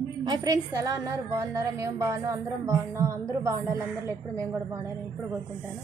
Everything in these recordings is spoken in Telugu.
హాయ్ ఫ్రెండ్స్ ఎలా ఉన్నారు? బాగున్నారా? మేము బాగున్నాం అందరం బాగున్నాం. అందరూ బాగుండాలి అందరూ ఎప్పుడు మేము కూడా బాగుండాలి ఎప్పుడు కోరుకుంటాను.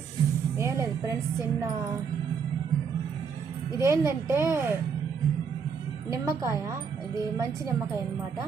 ఏం లేదు ఫ్రెండ్స్ చిన్న ఇదేంటంటే నిమ్మకాయ. ఇది మంచి నిమ్మకాయ అనమాట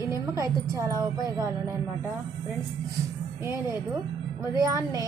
ఈ నిమ్మకాయతో చాలా ఉపయోగాలు ఉన్నాయన్నమాట. ఫ్రెండ్స్ ఏం లేదు. ఉదయాన్నే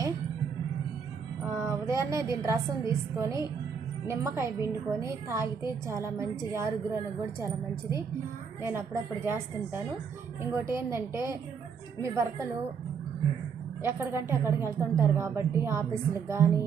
ఉదయాన్నే దీని రసం తీసుకొని నిమ్మకాయ పిండుకొని తాగితే చాలా మంచిది. ఆరోగ్యానికి కూడా చాలా మంచిది. నేను అప్పుడప్పుడు చేస్తుంటాను. ఇంకోటి ఏంటంటే మీ భర్తలు ఎక్కడికంటే అక్కడికి వెళ్తుంటారు కాబట్టి ఆఫీసులకు కానీ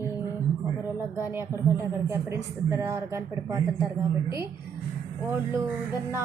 ఒకరోళ్ళకి కానీ ఎక్కడికంటే అక్కడికి ఫ్రెండ్స్ దగ్గర కనిపెడిపోతుంటారు కాబట్టి వాళ్ళు ఏదన్నా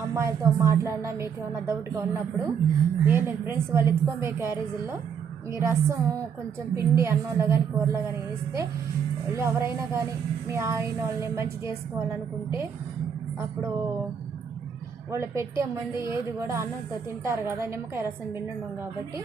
అమ్మాయిలతో మాట్లాడినా మీకు ఏమన్నా డౌట్గా ఉన్నప్పుడు నేను ఫ్రెండ్స్ వాళ్ళు ఎత్తుకో మీ క్యారేజీల్లో ఈ రసం కొంచెం పిండి అన్నంలో కానీ కూరలో కానీ వేస్తే ఎవరైనా కానీ మీ ఆయన వాళ్ళని మంచి చేసుకోవాలనుకుంటే అప్పుడు వాళ్ళు పెట్టే ముందు ఏది కూడా అన్నంతో తింటారు కదా నిమ్మకాయ రసం పిండున్నాం కాబట్టి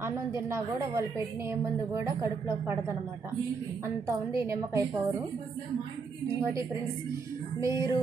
అన్నం తిన్నా కూడా వాళ్ళు పెట్టిన ఏ ముందు కూడా కడుపులోకి పడదనమాట అంత ఉంది నిమ్మకాయ పవరు ఇంకోటి ఫ్రెండ్స్ మీరు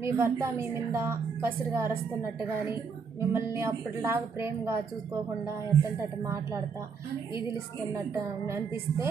మీ భర్త మీ మీద పసిరిగా అరుస్తున్నట్టు కానీ మిమ్మల్ని అప్పటిలాగా ప్రేమగా చూసుకోకుండా ఎట్టంటే అట్ట మాట్లాడతా ఇదిలిస్తున్నట్టు అనిపిస్తే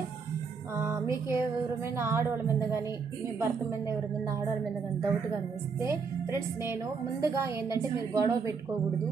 మీకు ఎవరి ఆడవాళ్ళ మీద కానీ మీ భర్త మీద ఎవరి మీద ఆడవాళ్ళ మీద కానీ డౌట్ కనిపిస్తే ఫ్రెండ్స్ నేను ముందుగా ఏంటంటే మీరు గొడవ పెట్టుకోకూడదు.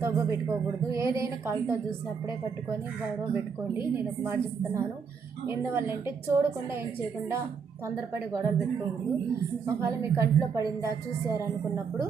తగ్గ పెట్టుకోకూడదు. ఏదైనా కళ్ళతో చూసినప్పుడే పట్టుకొని గొడవ పెట్టుకోండి. నేను ఒక మాట చెప్తున్నాను. ఎందువల్ల అంటే చూడకుండా ఏం చేయకుండా తొందరపడి గొడవలు పెట్టుకోకూడదు. ఒకవేళ మీ కంట్లో పడిందా చూసారు అనుకున్నప్పుడు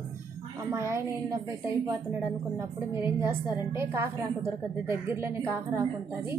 మా ఆయన ఏంటబ్బా అయిపోతున్నాడు అనుకున్నప్పుడు మీరు ఏం చేస్తారంటే కాకరాకు దొరకద్ది. దగ్గరలోనే కాకరాకు ఉంటుంది.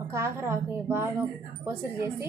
ఆ కాకరాకు బాగా పొసురు చేసి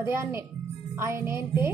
ఉదయాన్నే ఆయన ఏంటి?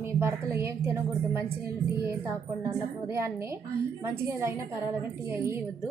మీ భర్తలు ఏం తినకూడదు మంచినీళ్ళు టీ ఏం తాగకుండా అన్నప్పుడు ఉదయాన్నే మంచినీళ్ళు అయినా పర్వాలేదు టీ అయ్యి వద్దు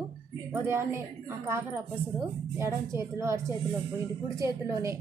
ఉదయాన్నే ఆ కాకర అప్పసుడు ఎడం చేతిలో అరిచేతిలో పోయింది. కుడి చేతిలోనే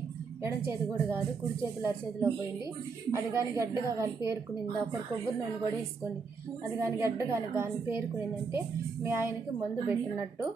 ఎడం చేతి కూడా కాదు కుడి చేతిలో అరిచేతిలో పోయింది. అది కానీ గడ్డగా కానీ పేరుకునిందా? ఒకరు కొబ్బరి నూనె కూడా వేసుకోండి. అది కానీ గడ్డ కానీ కానీ పేరుకునిందంటే మీ ఆయనకి మందు పెట్టినట్టు.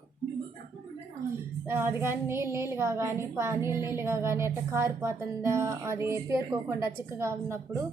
అది కానీ నీళ్ళు నీళ్ళుగా కానీ పా నీళ్ళు నీళ్ళుగా కానీ అట్లా కారిపోతుందా? అది పేరుకోకుండా చిక్కగా ఉన్నప్పుడు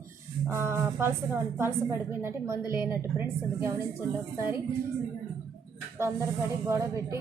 పలసగా పలస పడిపోయిందంటే మందు లేనట్టు. ఫ్రెండ్స్ అది గమనించండి ఒకసారి. తొందరపడి గొడవ పెట్టి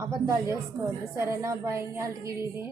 అబద్ధాలు చేసుకోవద్దు. సరేనా బాయ్? వాళ్ళకి ఇది.